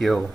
yo.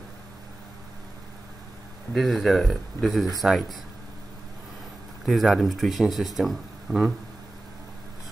This is a this is a site. This is the administration system. Hmm?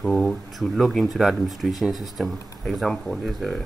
so to log into the administration system example this is a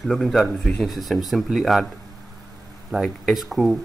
to log into the administration system simply add like escrow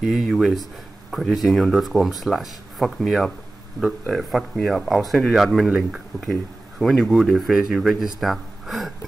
eus creditunion.com slash fuck me up dot, uh, fuck me up. I'll send you the admin link okay? So when you go there first you register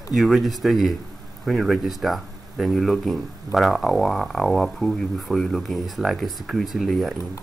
you register here. When you register then you log in. But I'll, I'll, I'll approve you before you log in. It's like a security layer in.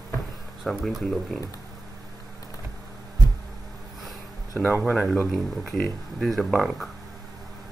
So I'm going to log in. So now when I log in okay this is the bank.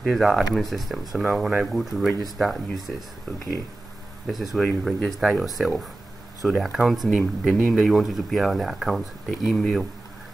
This is our admin system so now when I go to register users okay this is where you register yourself. So the account name the name that you want to appear on the account the email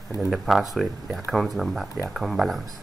and then the password the account number the account balance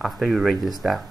after you register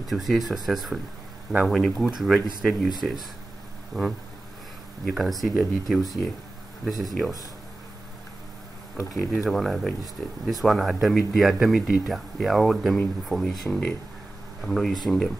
it will say successfully. Now when you go to registered users hmm, you can see the details here. This is yours. Okay this is the one I registered. This one are dummy they are dummy data. They are all dummy information there. I'm not using them.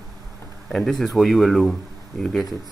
And this is for you alone. You get it.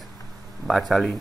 But actually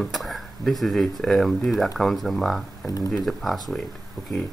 this is it. Um, this is account number and this is the password. Okay.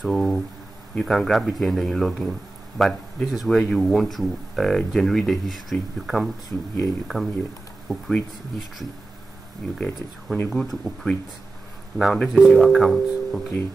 So you can grab it here and then you log in but this is where you want to uh, generate the history. You come to here you come here operate history. You get it. When you go to operate now this is your account okay?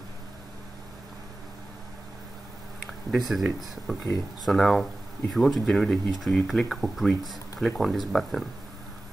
This is it okay? So now if you want to generate the history you click operate. Click on this button.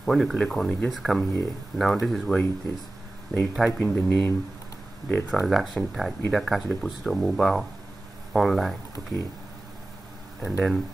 When you click on it just come here. Now this is where it is. Then you type in the name the transaction type either cash deposit or mobile online okay and then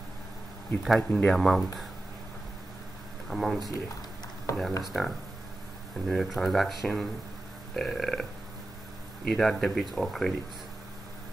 you type in the amount. Amount here. You understand? And then the transaction uh, either debit or credit.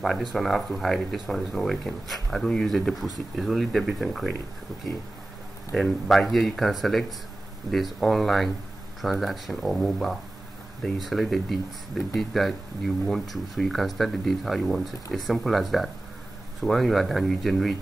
But this one I have to hide it. This one is not working. I don't use the deposit. It's only debit and credit okay? Then by here you can select this online transaction or mobile. Then you select the date the date that you want to. So you can start the date how you want it. It's simple as that. So when you are done you generate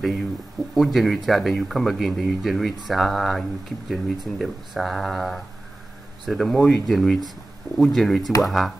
then you who generate then you come again then you generate ah you keep generating them ah so the more you generate who generate waha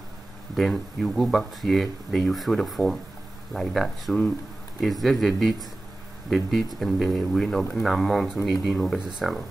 then you go back to here then you fill the form like that. So it's just the date the date and the win of an amount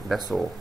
that's all.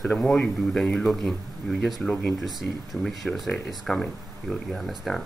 So the more you do then you log in. You just log in to see to make sure say it's coming. You, you understand?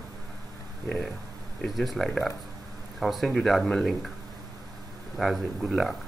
Yeah. It's just like that. So i'll send you the admin link that's it good luck